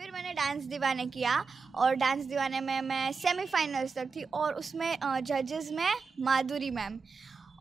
फिर मैंने डांस दीवाने किया और डांस दीवाने में मैं सेमीफाइनल्स तक थी और उसमें जजेस में माधुरी मैम।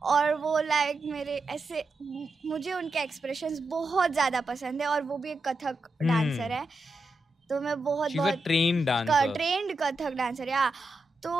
और वो लाइक मेरे ऐसे मुझे उनके एक्सप्रेशंस बहुत ज़्यादा पसंद है और वो भी एक कथक डांसर है। तो मैं बहुत बहुत trained dancer trained Kathak dancer या तो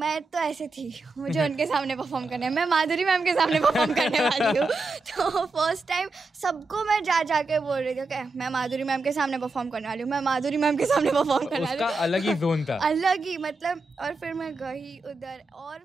मैं तो ऐसे थी। मुझे उनके सामने परफॉर्म करना मैं माधुरी मैम के सामने परफॉर्म करने वाली हूँ। तो फ़र्स्ट टाइम सबको मैं जा जा के बोल रही थी कि मैं माधुरी मैम के सामने परफॉर्म करने वाली हूँ। मैं माधुरी मैम के सामने परफॉर्म करने वाली हूँ। अलग ही जोन था। अलग ही मतलब और फिर मैं गई उधर और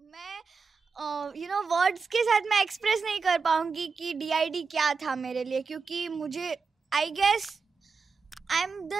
मैं यू नो वर्ड्स के साथ मैं एक्सप्रेस नहीं कर पाऊँगी कि डीआईडी क्या था मेरे लिए क्योंकि मुझे I guess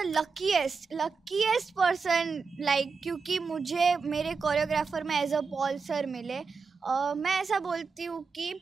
luckiest luckiest person like क्योंकि मुझे मेरे कोरियोग्राफर में एज अ पॉल सर मिले। uh, मैं ऐसा बोलती हूँ कि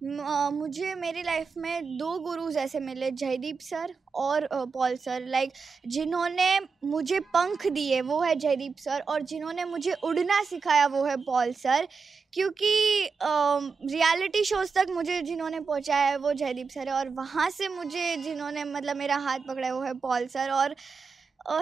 मुझे मेरी लाइफ में दो गुरुज ऐसे मिले, जयदीप सर और पॉल सर। लाइक जिन्होंने मुझे पंख दिए, वो है जयदीप सर, और जिन्होंने मुझे उड़ना सिखाया, वो है पॉल सर। क्योंकि रियलिटी शोज़ तक मुझे जिन्होंने पहुँचाया है, वो जयदीप सर है, और वहाँ से मुझे जिन्होंने मतलब मेरा हाथ पकड़ा है, वो है पॉल सर। और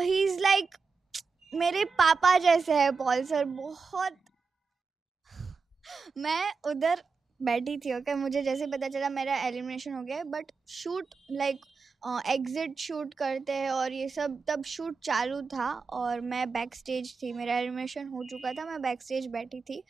ही इज़ लाइक मेरे पापा जैसे है पॉल सर, बहुत। मैं उधर बैठी थी ओके मुझे जैसे पता चला मेरा एलिमिनेशन हो गया but shoot like exit shoot करते हैं और ये सब तब शूट चालू था और मैं बैक स्टेज थी मेरा एलिमिनेशन हो चुका था मैं बैक स्टेज बैठी थी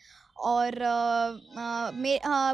और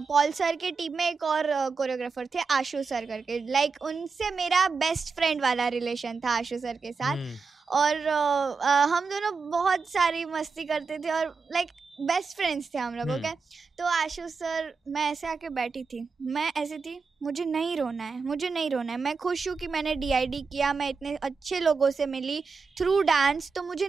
पॉल सर के टीम में एक और कोरियोग्राफर थे आशु सर करके। लाइक उनसे मेरा बेस्ट फ्रेंड वाला रिलेशन था आशु सर के साथ। हम्म, और अ, हम दोनों बहुत सारी मस्ती करते थे और लाइक बेस्ट फ्रेंड्स थे हम लोग हम्म। ओके तो आशु सर मैं ऐसे आके बैठी थी। मैं ऐसे थी मुझे नहीं रोना है मुझे नहीं रोना है। मैं खुश हूँ कि मैंने डीआईडी किया मैं इतने अच्छे लोगों से मिली। थ्रू डांस तो मुझे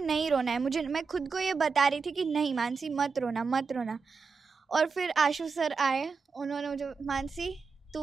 नहीं रोना है मुझे मैं खुद को ये बता रही थी कि नहीं मानसी मत रोना मत रोना। और फिर आशु सर आए उन्होंने मुझे मानसी तू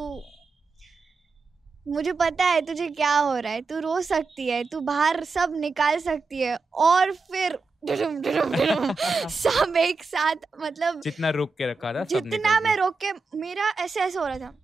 मुझे पता है तुझे क्या हो रहा है तू रो सकती है तू बाहर सब निकाल सकती है और फिर डुडुम, डुडुम, डुडुम, सब एक साथ मतलब जितना रोक के रखा था जितना मैं रोक के मेरा ऐसे ऐसे हो रहा था।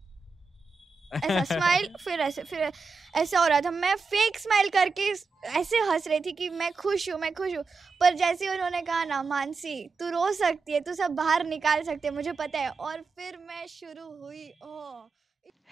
ऐसा स्माइल फिर ऐसे फिर ऐसे हो रहा था। मैं फेक स्माइल करके ऐसे हंस रही थी कि मैं खुश हूँ मैं खुश हूँ। पर जैसे उन्होंने कहा ना मानसी तू रो सकती है तू सब बाहर निकाल सकती है मुझे पता है। और फिर मैं शुरू हुई ओह।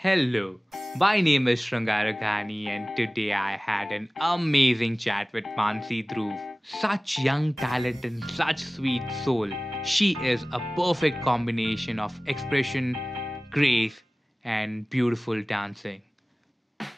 Hello, my name is Shrangara Ghani, and today I had an amazing chat with Mansi Dhruv. Such young talent and such sweet soul. She is a perfect combination of expression, grace, and beautiful dancing.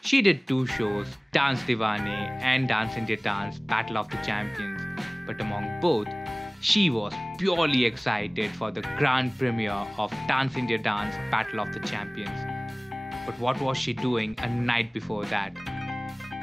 She did two shows, Dance Divane and Dance India Dance Battle of the Champions. But among both, she was purely excited for the grand premiere of Dance India Dance Battle of the Champions. But what was she doing a night before that?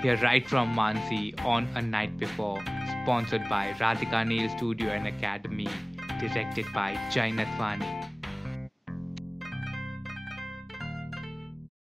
Here, right from Mansi on A Night Before, sponsored by Radhika Nail Studio and Academy, directed by Jai Nathwani.